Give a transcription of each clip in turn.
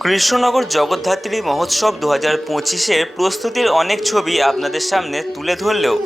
কৃষ্ণনগর জগদ্ধাত্রী মহোৎসব দু হাজার পঁচিশের প্রস্তুতির অনেক ছবি আপনাদের সামনে তুলে ধরলেও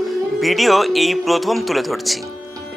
ভিডিও এই প্রথম তুলে ধরছি।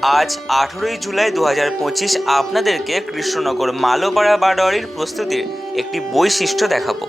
আজ আঠেরোই জুলাই দু হাজার পঁচিশ আপনাদেরকে কৃষ্ণনগর মালোপাড়া বারোয়ারির প্রস্তুতির একটি বৈশিষ্ট্য দেখাবো।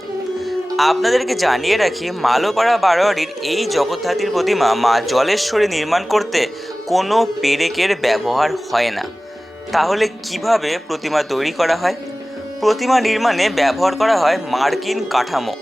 আপনাদেরকে জানিয়ে রাখি, মালোপাড়া বারোয়ারির এই জগদ্ধাত্রীর প্রতিমা মা জলেশ্বরী নির্মাণ করতে কোনো পেরেকের ব্যবহার হয় না। তাহলে কীভাবে প্রতিমা তৈরি করা হয়? প্রতিমা নির্মাণে ব্যবহার করা হয় মার্কিন কাঠামো।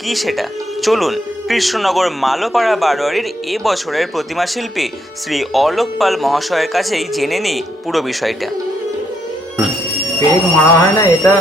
কি সেটা? চলুন কৃষ্ণনগর মালোপাড়া বারোয়ারির এ বছরের প্রতিমা শিল্পী শ্রী অলোক পাল মহাশয়ের কাছেই জেনে নিই পুরো বিষয়টা। পেরেক মারা হয় না এটা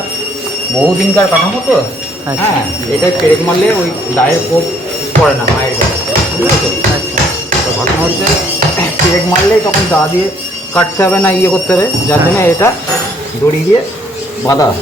বহুদিনকার কাঠামো তো? হ্যাঁ এটা পেরেক মারলে ওই দায়ের কোপ পড়ে না মায়ের ঘটনা হচ্ছে পেরেক মারলেই তখন দা দিয়ে কাটতে হবে না ইয়ে করতে হবে। যার জন্য এটা দড়ি দিয়ে বাঁধা হয়।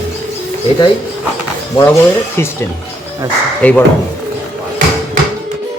এটাই বরাবরের সিস্টেম এই বরাবর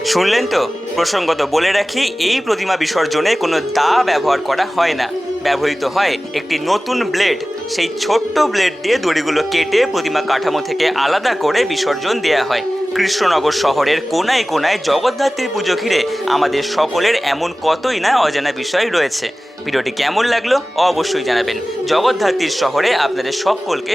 শুনলেন তো? প্রসঙ্গত বলে রাখি এই প্রতিমা বিসর্জনে কোনো দা ব্যবহার করা হয় না। ব্যবহৃত হয় একটি নতুন ব্লেড সেই ছোট্ট ব্লেড দিয়ে দড়িগুলো কেটে প্রতিমা কাঠামো থেকে আলাদা করে বিসর্জন দেয়া হয়। কৃষ্ণনগর শহরের কোনায় কোনায় জগদ্ধাত্রীর পুজো ঘিরে আমাদের সকলের এমন কতই না অজানা বিষয় রয়েছে। ভিডিওটি কেমন লাগল অবশ্যই জানাবেন। জগদ্ধাত্রীর শহরে আপনাদের সকলকে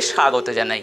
স্বাগত জানাই।